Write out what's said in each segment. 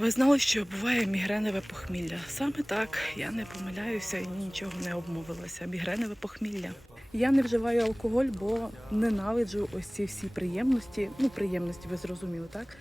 Ви знали, що буває мігреневе похмілля? Саме так, я не помиляюся і нічого не обмовилася. Мігреневе похмілля. Я не вживаю алкоголь, бо ненавиджу ось ці всі приємності. Ну, приємності, ви зрозуміли, так?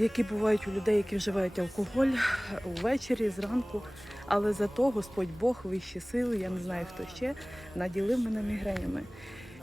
Які бувають у людей, які вживають алкоголь увечері, зранку. Але зато Господь Бог, вищі сили, я не знаю хто ще, наділив мене мігренями.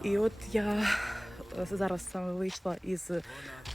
І от я е, зараз саме вийшла із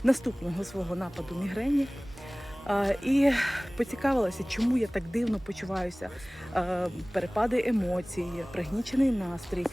наступного свого нападу мігрені. І поцікавилася, чому я так дивно почуваюся. Перепади емоцій, пригнічений настрій,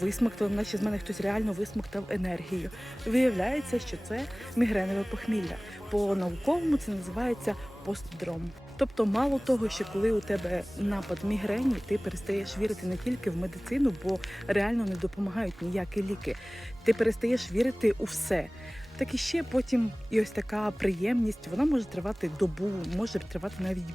висмоктав, наче з мене хтось реально висмоктав енергію. Виявляється, що це мігреневе похмілля. По науковому це називається постдром. Тобто, мало того, що коли у тебе напад мігрені, ти перестаєш вірити не тільки в медицину, бо реально не допомагають ніякі ліки. Ти перестаєш вірити у все. Так і ще потім і ось така приємність, вона може тривати добу, може тривати навіть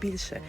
більше.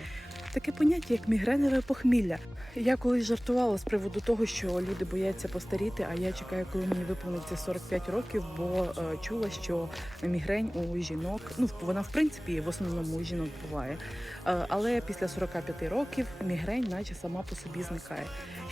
Таке поняття, як мігреневе похмілля. Я колись жартувала з приводу того, що люди бояться постаріти, а я чекаю, коли мені виповниться 45 років, бо е, чула, що мігрень у жінок, ну вона в принципі в основному у жінок буває. Е, але після 45 років мігрень, наче сама по собі зникає.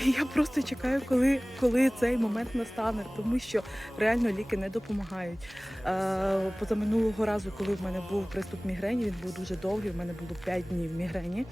І я просто чекаю, коли, коли цей момент настане, тому що реально ліки не допомагають. Е, Позаминулого разу, коли в мене був приступ мігрені, він був дуже довгий, в мене було 5 днів мігрені.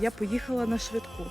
Я поїхала на швидку.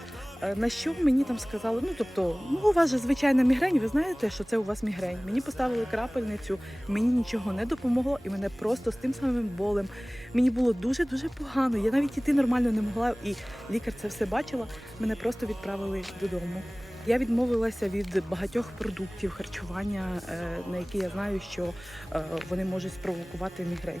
Е, На що мені там сказали? Ну тобто, ну у вас же звичайна мігрень, ви знаєте, що це у вас мігрень. Мені поставили крапельницю, мені нічого не допомогло, і мене просто з тим самим болем. Мені було дуже дуже погано. Я навіть іти нормально не могла, і лікар це все бачила. Мене просто відправили додому. Я відмовилася від багатьох продуктів харчування, е, на які я знаю, що е, вони можуть спровокувати мігрень.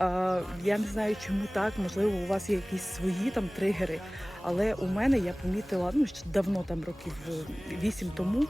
Е, Я не знаю, чому так. Можливо, у вас є якісь свої там тригери. Але у мене я помітила ну ще давно, там років вісім тому.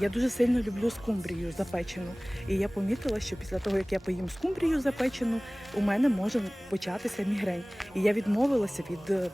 Я дуже сильно люблю скумбрію запечену. І я помітила, що після того, як я поїм скумбрію запечену, у мене може початися мігрень. І я відмовилася від, е,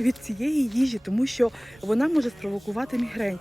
від цієї їжі, тому що вона може спровокувати мігрень.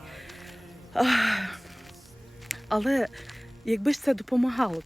Але якби ж це допомагало.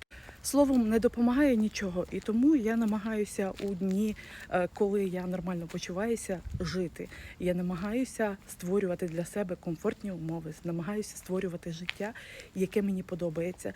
Словом, не допомагає нічого, і тому я намагаюся у дні, е, коли я нормально почуваюся, жити. Я намагаюся створювати для себе комфортні умови, намагаюся створювати життя, яке мені подобається.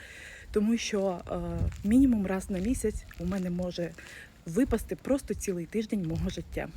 Тому що е, мінімум раз на місяць у мене може випасти просто цілий тиждень мого життя.